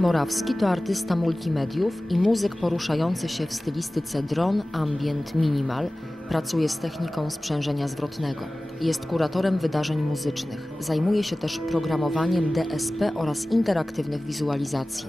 Morawski to artysta multimediów i muzyk poruszający się w stylistyce dron, ambient, minimal. Pracuje z techniką sprzężenia zwrotnego. Jest kuratorem wydarzeń muzycznych. Zajmuje się też programowaniem DSP oraz interaktywnych wizualizacji.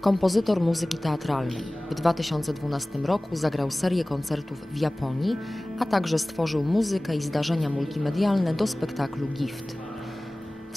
Kompozytor muzyki teatralnej. W 2012 roku zagrał serię koncertów w Japonii, a także stworzył muzykę i zdarzenia multimedialne do spektaklu Gift.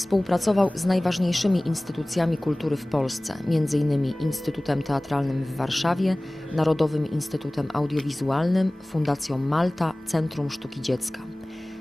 Współpracował z najważniejszymi instytucjami kultury w Polsce, m.in. Instytutem Teatralnym w Warszawie, Narodowym Instytutem Audiowizualnym, Fundacją Malta, Centrum Sztuki Dziecka.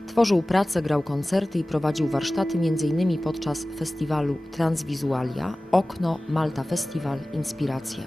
Tworzył pracę, grał koncerty i prowadził warsztaty m.in. podczas festiwalu Transwizualia, Okno, Malta Festiwal, Inspiracje.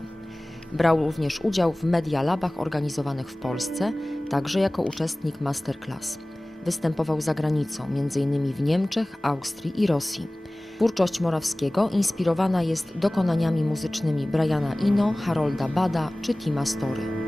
Brał również udział w Media Labach organizowanych w Polsce, także jako uczestnik masterclass. Występował za granicą, m.in. w Niemczech, Austrii i Rosji. Twórczość Morawskiego inspirowana jest dokonaniami muzycznymi Briana Ino, Harolda Bada czy Tima Story.